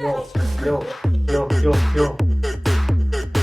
โยกโยกโยกโยกโยก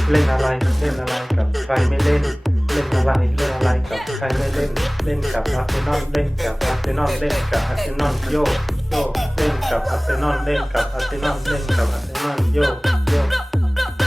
เล่นอะไรเล่นอะไรกับใครไม่เล่น เล่นอะไรเล่นอะไรกับใครไม่เล่น เล่นกับอาร์เซนอลเล่นกับอาร์เซนอลเล่นกับอาร์เซนอลโยกโยกเล่นกับอาร์เซนอลเล่นกับอาร์เซนอลเล่นกับอาร์เซนอลโยกโยก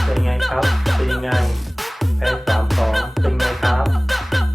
เป็นไงครับเป็นไงแพ้สามสองเป็นไงครับ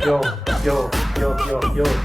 โยกโยกโยกโยกโยก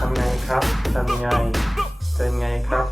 ทำไงครับทำไงเป็นไงครับ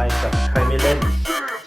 อะไรกับใครไม่เล่น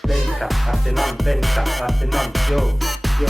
เล่นกับอาร์เซนอลเล่นกับอาร์เซนอลโยโย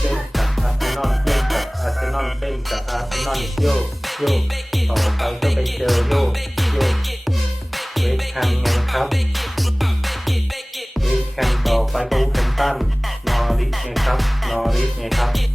เล่นกับอาร์เซนอลเล่นกับอาร์เซนอลเล่นกับอาร์เซนอลโยโยต่อไปก็ไปเจอโยโยเวทแฮมไงครับเวีคแข่งต่อไปก็วูฟแฮมตันนอริสไงครับนอริสไงครับ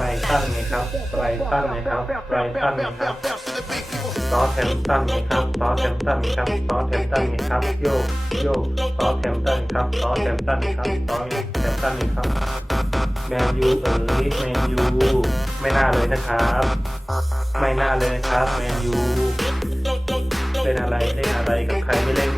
ไรตันไงครับไรตันไงครับไรตันไงครับซอสแฮมตันไงครับซอสแฮมตันไงครับซอสแฮมตันไงครับโยกโยกซอสแฮมตันครับซอสแฮมตันไงครับซอสแฮมตันไงครับแมนยูเอ๋ยแมนยูไม่น่าเลยนะครับ ไม่น่าเลยครับแมนยูเล่นอะไรเล่นอะไรกับใครไม่เล่น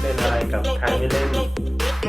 เล่นอะไรกับใครไม่เล่น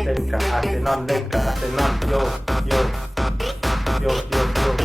เล่นกับอาร์เซนอลเล่นกับอาร์เซนอลโยกโยก โยกโยกโยก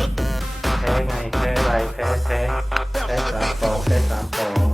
แพ้ไงแพ้ไรแพ้แพ้แพ้สามสองแพ้สามสอง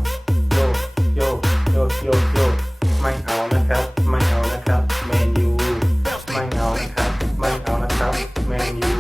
โยกโยกโยกโยกโยกไม่เอานะครับ ไม่เอานะครับแมนยูไม่เอานะครับไม่เอานะครับแมนยู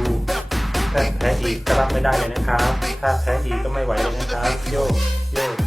ถ้าแพ้อีกก็รับไม่ได้เลยนะครับ ถ้าแพ้อีกก็ไม่ไหวเลยนะครับ โยกโยก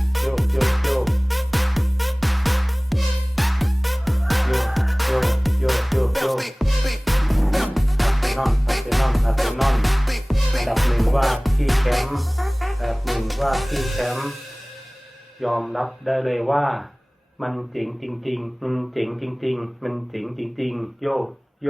อาร์เซนอลอันดับหนึ่งว่าที่แชมป์อันดับหนึ่งว่าที่แชมป์ยอมรับได้เลยว่า มันเจ๋งจริง ๆ มันเจ๋งจริง ๆ มันเจ๋งจริง ๆ โยโย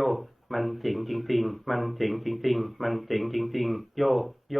มันเจ๋งจริง ๆ มันเจ๋งจริง ๆ มันเจ๋งจริง ๆ โยโย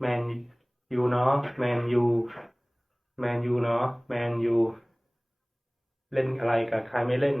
แมนยูเนาะแมนยูแมนยูเนาะแมนยูเล่นอะไรกับใครไม่เล่น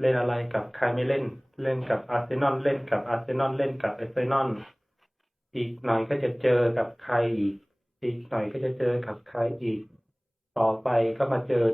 เล่นอะไรกับใครไม่เล่น เล่นกับอาร์เซนอลเล่นกับอาร์เซนอลเล่นกับอาร์เซนอลอีกหน่อยก็จะเจอกับใครอีก อีกหน่อยก็จะเจอกับใครอีก ต่อไปก็มาเจอ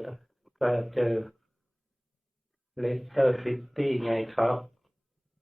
จะเจอเลสเตอร์ซิตี้ไงครับ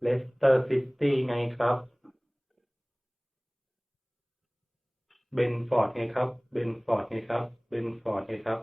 เลสเตอร์ซิตี้ไงครับเบนฟอร์ดไงครับเบนฟอร์ดไงครับเบนฟอร์ดไงครับ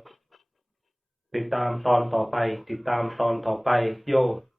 ติดตามตอนต่อไป ติดตามตอนต่อไป โย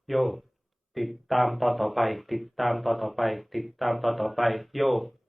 โย ติดตามตอนต่อไป ติดตามตอนต่อไป ติดตามตอนต่อไป โย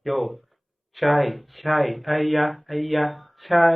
โย ใช่ ใช่ไอ้ยะไอ้ยะ ใช่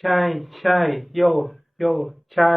ใช่ ใช่ โย โย ใช่